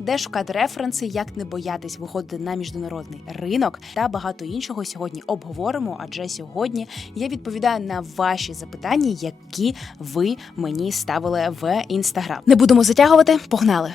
де шукати референси, як не боятись виходити на міжнародний ринок та багато іншого сьогодні обговоримо. Адже сьогодні я відповідаю на ваші запитання, які ви мені ставили в інстаграм. Не будемо затягувати, погнали!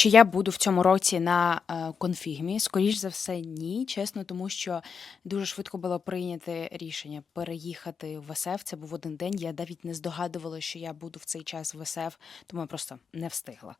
Чи я буду в цьому році на е, конфігмі? Скоріш за все, ні, чесно, тому що дуже швидко було прийнято рішення переїхати в СФ. Це був один день. Я навіть не здогадувала, що я буду в цей час в СФ, тому я просто не встигла.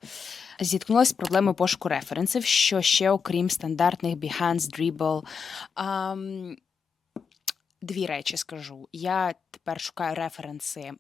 Зіткнулася з проблемою пошуку референсів, що ще окрім стандартних Behance, Dribble. Дві речі скажу. Я тепер шукаю референси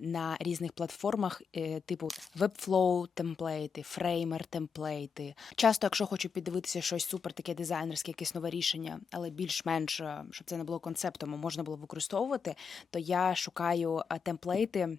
на різних платформах, е, типу Webflow темплейти, Framer темплейти. Часто, якщо хочу піддивитися щось супер таке дизайнерське, якесь нове рішення, але більш-менш, е, щоб це не було концептом, а можна було використовувати, то я шукаю е, темплейти.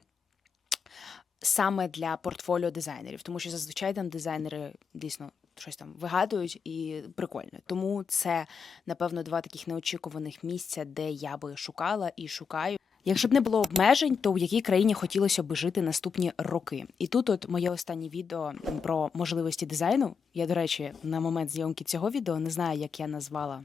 Саме для портфоліо дизайнерів, тому що зазвичай там дизайнери дійсно щось там вигадують і прикольно. Тому це, напевно, два таких неочікуваних місця, де я би шукала і шукаю. Якщо б не було обмежень, то в якій країні хотілося б жити наступні роки? І тут, от моє останнє відео про можливості дизайну. Я, до речі, на момент зйомки цього відео не знаю, як я назвала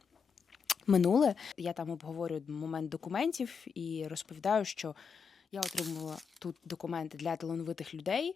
минуле. Я там обговорюю момент документів і розповідаю, що я отримувала тут документи для талановитих людей.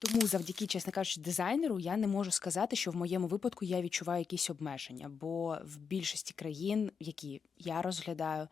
Тому, завдяки, чесно кажучи, дизайнеру, я не можу сказати, що в моєму випадку я відчуваю якісь обмеження, бо в більшості країн, які я розглядаю,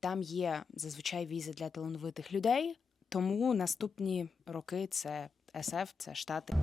там є зазвичай візи для талановитих людей. Тому наступні роки це СФ, це Штати.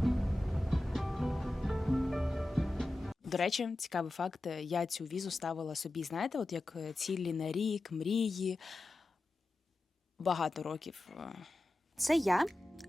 До речі, цікавий факт. Я цю візу ставила собі, знаєте, от як е, цілі на рік, мрії. Багато років. Це я.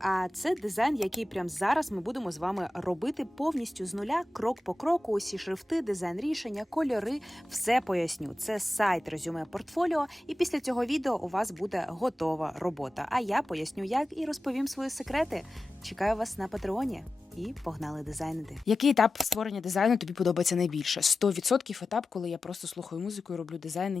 А це дизайн, який прямо зараз ми будемо з вами робити повністю з нуля, крок по кроку. Усі шрифти, дизайн рішення, кольори. Все поясню. Це сайт резюме портфоліо. І після цього відео у вас буде готова робота. А я поясню, як і розповім свої секрети. Чекаю вас на Патреоні. І погнали дизайнити. Який етап створення дизайну тобі подобається найбільше? 100% етап, коли я просто слухаю музику і роблю дизайн і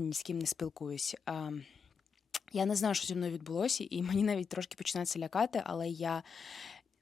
ні з ким не спілкуюсь. А, я не знаю, що зі мною відбулося, і мені навіть трошки починається лякати, але я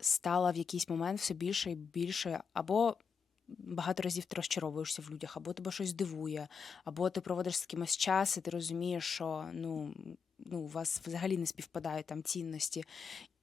стала в якийсь момент все більше і більше або. Багато разів ти розчаровуєшся в людях, або тебе щось дивує, або ти проводиш з кимось час, і ти розумієш, що ну, ну, у вас взагалі не співпадають там цінності.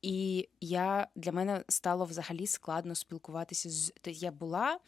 І я для мене стало взагалі складно спілкуватися з то я була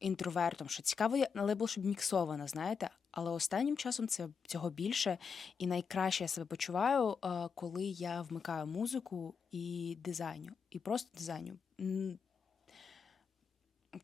інтровертом, що цікаво, але було щоб міксовано, знаєте. Але останнім часом це цього більше, і найкраще я себе почуваю, е, коли я вмикаю музику і дизайню, і просто дизайню.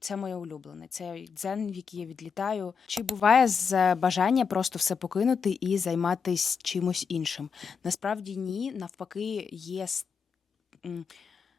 Це моє улюблене. Це дзен, в який я відлітаю. Чи буває з бажання просто все покинути і займатися чимось іншим? Насправді ні. Навпаки, є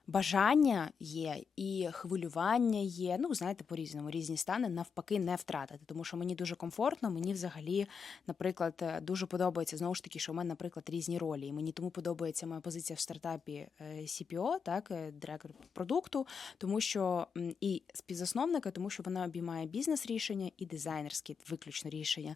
бажання є і хвилювання є. Ну, знаєте, по-різному, різні стани, навпаки, не втратити. Тому що мені дуже комфортно, мені взагалі, наприклад, е, дуже подобається знову ж таки, що у мене, наприклад, різні ролі. І мені тому подобається моя позиція в стартапі е, CPO, так, е, директор продукту, тому що і співзасновника, тому що вона обіймає бізнес-рішення і дизайнерські виключно рішення.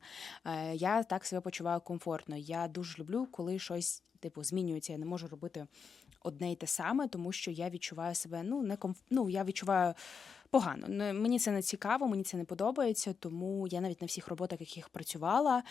Я так себе почуваю комфортно. Я дуже люблю, коли щось типу змінюється. Я не можу робити одне й те саме, тому що я відчуваю себе ну не комф... ну, я відчуваю. Погано, мені це не цікаво, мені це не подобається, тому я навіть на всіх роботах, яких працювала,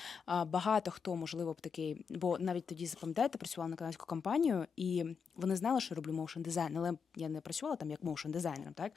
багато хто, можливо, б такий, бо навіть тоді запам'ятаєте, працювала на канадську компанію, і вони знали, що я роблю моушн дизайн, але я не працювала там як моушн дизайнером, так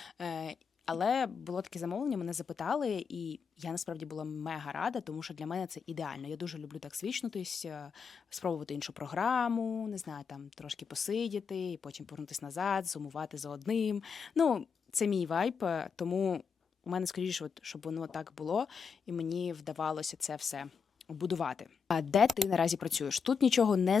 Е, але було таке замовлення, мене запитали, і я насправді була мега рада, тому що для мене це ідеально. Я дуже люблю так свічнутись, е, спробувати іншу програму, не знаю, там трошки посидіти, і потім повернутися назад, сумувати за одним. Ну, це мій вайб, е, тому у мене скоріше, от, щоб воно так було, і мені вдавалося це все. Будувати. А де ти наразі працюєш? Тут нічого не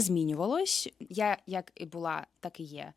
змінювалось. Я як і була, так і є.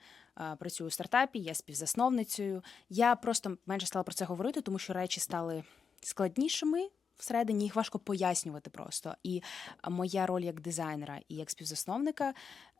Працюю у стартапі, я співзасновницею. Я просто менше стала про це говорити, тому що речі стали складнішими всередині, їх важко пояснювати просто. І моя роль як дизайнера і як співзасновника,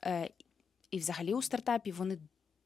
е, і взагалі у стартапі вони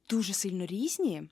дуже сильно різні.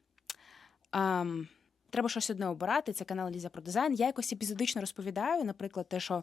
Треба щось одне обирати. Це канал Ліза про дизайн. Я якось епізодично розповідаю, наприклад, те, що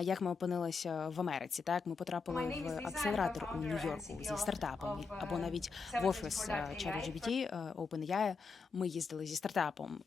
як ми опинилися в Америці, так ми потрапили в акселератор у Нью-Йорку зі стартапом, або навіть в офіс ChatGPT, е, OpenAI, ми їздили зі стартапом.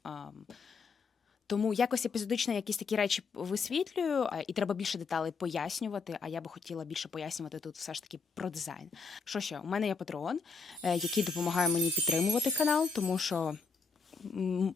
Тому якось епізодично якісь такі речі висвітлюю, і треба більше деталей пояснювати. А я би хотіла більше пояснювати тут все ж таки про дизайн. Що ще? У мене є патреон, е, який допомагає мені підтримувати канал, тому що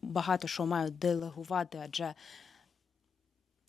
багато що маю делегувати, адже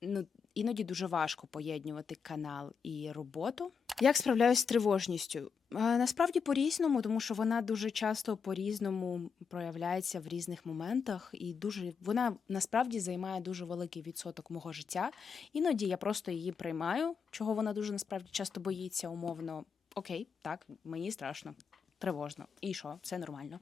ну, іноді дуже важко поєднувати канал і роботу. Як справляюсь з тривожністю? Е, Насправді по-різному, тому що вона дуже часто по-різному проявляється в різних моментах, і дуже вона насправді займає дуже великий відсоток мого життя. Іноді я просто її приймаю, чого вона дуже насправді часто боїться, умовно. Окей, так, мені страшно. Тривожно, і що, це нормально.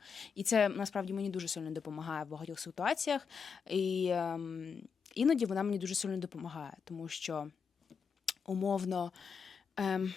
І це насправді мені дуже сильно допомагає в багатьох ситуаціях. І ем, іноді вона мені дуже сильно допомагає, тому що умовно ем,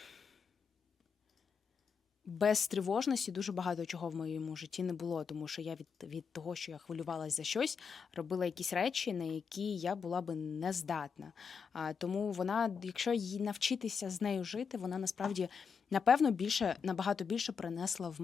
без тривожності дуже багато чого в моєму житті не було, тому що я від, від того, що я хвилювалася за щось, робила якісь речі, на які я була би не здатна. А, тому вона, якщо їй навчитися з нею жити, вона насправді напевно більше набагато більше принесла в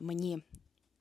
мені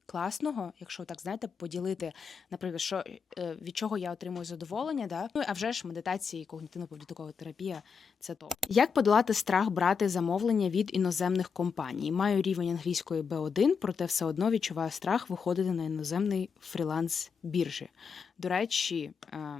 класного, якщо так знаєте, поділити, наприклад, що е, від чого я отримую задоволення, да? ну а вже ж медитації, когнітивно-поведінкова терапія це топ. Як подолати страх брати замовлення від іноземних компаній? Маю рівень англійської B1, проте все одно відчуваю страх виходити на іноземний фріланс біржі. До речі, е,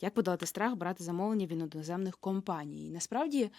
як подолати страх брати замовлення від іноземних компаній? Насправді.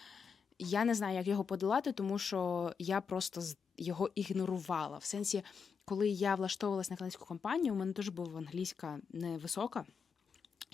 Я не знаю, як його подолати, тому що я просто його ігнорувала. В сенсі, коли я влаштовувалась на канадську компанію, у мене теж була англійська невисока.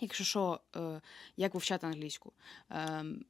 Якщо що, е, як вивчати англійську? Ем,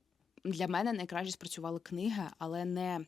Для мене найкраще спрацювала книга, але не.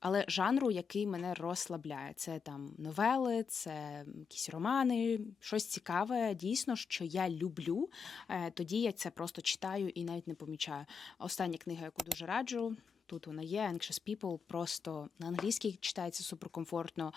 Але жанру, який мене розслабляє, це там новели, це якісь романи, щось цікаве, дійсно, що я люблю. Е, Тоді я це просто читаю і навіть не помічаю. Остання книга, яку дуже раджу, тут вона є Anxious People, просто на англійській читається суперкомфортно,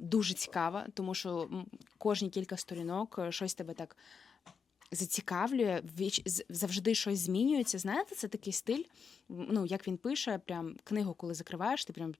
дуже цікава, тому що кожні кілька сторінок е, щось тебе так зацікавлює, завжди щось змінюється. Знаєте, це такий стиль. Ну, як він пише, прям книгу, коли закриваєш, ти прям.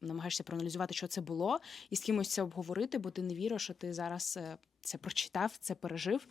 Намагаєшся проаналізувати, що це було, і з кимось це обговорити, бо ти не віриш, що ти зараз е, це прочитав, це пережив.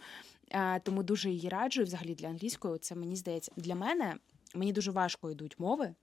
Тому дуже її раджу. І взагалі для англійської це мені здається для мене мені дуже важко йдуть мови.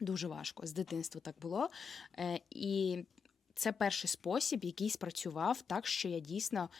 Дуже важко. З дитинства так було. Е, І це перший спосіб, який спрацював так, що я дійсно.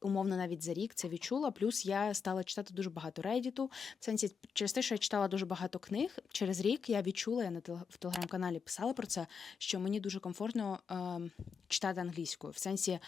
Умовно, навіть за рік це відчула. Плюс я стала читати дуже багато редіту. В сенсі, через те, що я читала дуже багато книг, через рік я відчула, я на в телеграм-каналі писала про це, що мені дуже комфортно е, читати англійською. В сенсі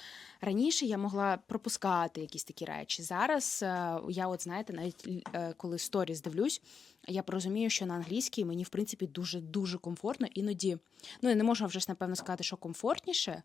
раніше я могла пропускати якісь такі речі. Зараз е, я, от знаєте, навіть е, коли сторіс дивлюсь, я розумію, що на англійській мені в принципі дуже дуже комфортно. Іноді, ну я не можу вже напевно сказати, що комфортніше.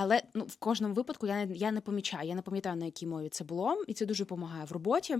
Але ну, в кожному випадку я не, я не помічаю, я не пам'ятаю, на якій мові це було, і це дуже допомагає в роботі.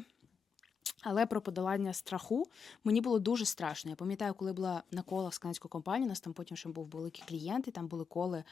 Але про подолання страху мені було дуже страшно. Я пам'ятаю, коли була на колах з канадською компанією, у нас там потім ще був великий клієнт, і там були коли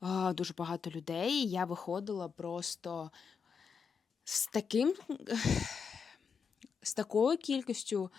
а, дуже багато людей. і Я виходила просто з таким з такою кількістю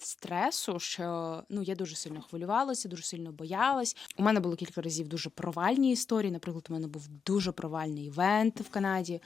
стресу, що ну я дуже сильно хвилювалася, дуже сильно боялась. У мене було кілька разів дуже провальні історії. Наприклад, у мене був дуже провальний івент в Канаді.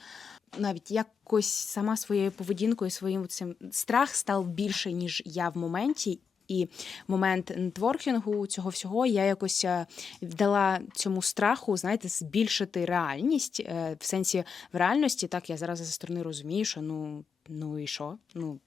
Навіть якось сама своєю поведінкою, своїм цим страх став більше, ніж я в моменті. І момент нетворкінгу цього всього я якось е, дала цьому страху, знаєте, збільшити реальність. Е, В сенсі в реальності, так я зараз зі сторони розумію, що ну, ну і що? Ну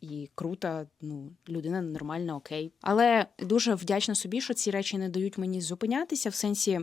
і круто, ну людина нормальна, окей. Але дуже вдячна собі, що ці речі не дають мені зупинятися. В сенсі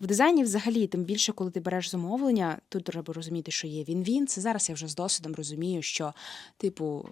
в дизайні, взагалі, тим більше, коли ти береш замовлення, тут треба розуміти, що є він-він. Це зараз я вже з досвідом розумію, що, типу.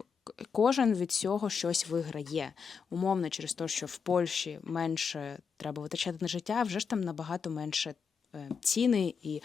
Кожен від цього щось виграє. Умовно, через те, що в Польщі менше треба витрачати на життя, вже ж там набагато менше ціни, і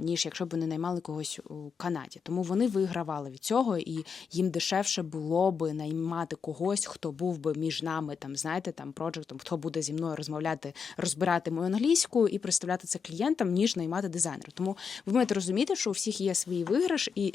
ніж якщо б вони наймали когось у Канаді. Тому вони вигравали від цього, і їм дешевше було би наймати когось, хто був би між нами, там знаєте, там проджектом, хто буде зі мною розмовляти, розбирати мою англійську і представляти це клієнтам, ніж наймати дизайнера. Тому ви маєте розуміти, що у всіх є свій виграш, і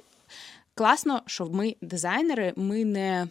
класно, що ми дизайнери, ми не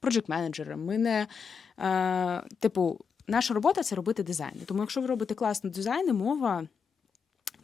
проджект-менеджери, ми не е, типу, наша робота це робити дизайни. Тому, якщо ви робите класно дизайни, мова.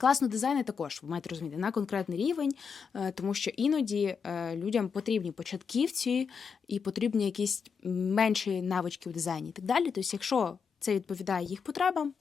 Класно дизайни також ви маєте розуміти на конкретний рівень, е, тому що іноді е, людям потрібні початківці і потрібні якісь менші навички в дизайні і так далі. Тобто, якщо це відповідає їх потребам,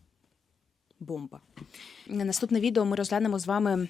бомба. Наступне відео ми розглянемо з вами.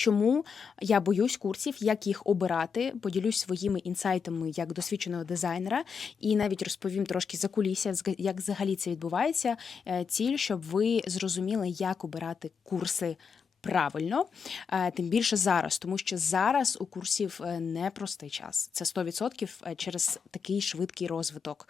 Чому я боюсь курсів, як їх обирати, поділюсь своїми інсайтами як досвідченого дизайнера, і навіть розповім трошки за кулісся, як взагалі це відбувається. Е, Ціль, щоб ви зрозуміли, як обирати курси. Правильно, Е, тим більше зараз, тому що зараз у курсів е, непростий час. Це 100% е, через такий швидкий розвиток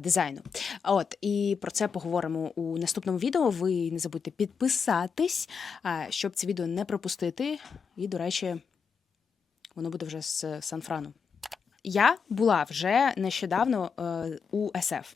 дизайну. От і про це поговоримо у наступному відео. Ви не забудьте підписатись, щоб це відео не пропустити. І, до речі, воно буде вже з Сан-Франу. Я була вже нещодавно у СФ.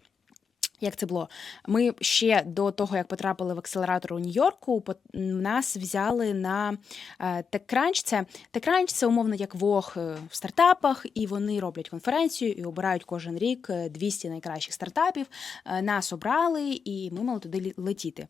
Як це було? Ми ще до того, як потрапили в акселератор у Нью-Йорку, нас взяли на е, TechCrunch. Це TechCrunch – це умовно як Вог е, в стартапах, і вони роблять конференцію і обирають кожен рік е, 200 найкращих стартапів. Е, Нас обрали, і ми мали туди летіти.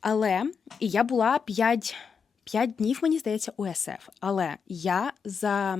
Але і я була 5, 5 днів, мені здається, у СФ. Але я за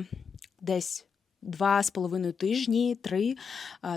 десь два з половиною тижні, три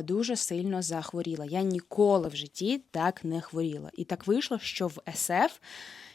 дуже сильно захворіла. Я ніколи в житті так не хворіла. І так вийшло, що в СФ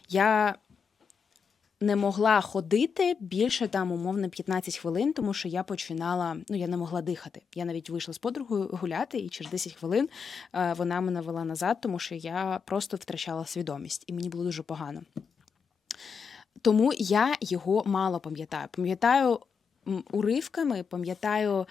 я не могла ходити більше там, умовно, 15 хвилин, тому що я починала, ну я не могла дихати. Я навіть вийшла з подругою гуляти, і через 10 хвилин вона мене вела назад, тому що я просто втрачала свідомість, і мені було дуже погано. Тому я його мало пам'ятаю. Пам'ятаю уривками, пам'ятаю,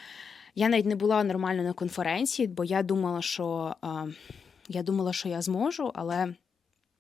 я навіть не була нормально на конференції, бо я думала, що я думала, що я зможу, але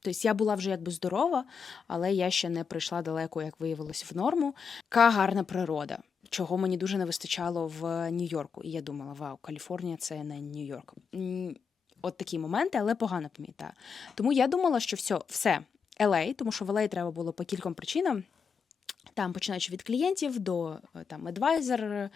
тобто я була вже якби здорова, але я ще не прийшла далеко, як виявилось, в норму. Яка гарна природа, чого мені дуже не вистачало в Нью-Йорку. І я думала, вау, Каліфорнія це не Нью-Йорк. От такі моменти, але погано пам'ятаю. Тому я думала, що все, все, LA, тому що в LA треба було по кільком причинам. Там починаючи від клієнтів до е, там адвайзер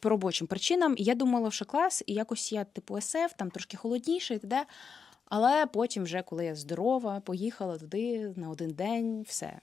по робочим причинам. Я думала, що клас, і якось я, типу, СФ, там трошки холодніше і т.д. Але потім, вже коли я здорова, поїхала туди на один день, все.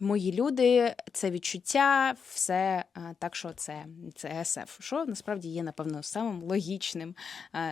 Мої люди, це відчуття, все так, що це, це СФ, що насправді є, напевно, самим логічним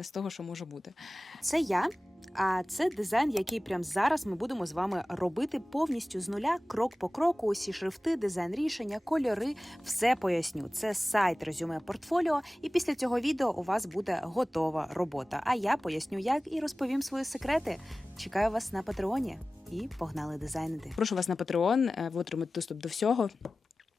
з того, що може бути. Це я. А це дизайн, який прямо зараз ми будемо з вами робити повністю з нуля, крок по кроку. Усі шрифти, дизайн рішення, кольори. Все поясню. Це сайт резюме портфоліо. І після цього відео у вас буде готова робота. А я поясню, як і розповім свої секрети. Чекаю вас на Патреоні. І погнали дизайнити. Прошу вас на Patreon, ви отримаєте доступ до всього.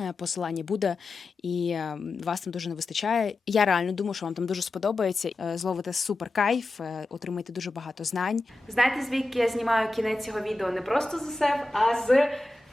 Е, Посилання буде, і вас там дуже не вистачає. Я реально думаю, що вам там дуже сподобається. Е, Зловите супер кайф, е, отримаєте дуже багато знань. Знаєте, звідки я знімаю кінець цього відео не просто з себе, а з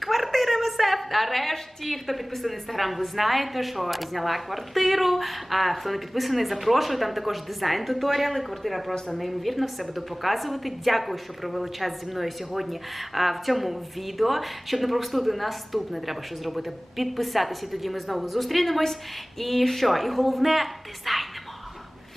квартири в СЕФ. Нарешті, хто підписаний інстаграм, ви знаєте, що зняла квартиру. А хто не підписаний, запрошую. Там також дизайн туторіали. Квартира просто неймовірна, все буду показувати. Дякую, що провели час зі мною сьогодні в цьому відео. Щоб не пропустити наступне, треба що зробити. Підписатися, тоді ми знову зустрінемось. І що? І головне дизайн.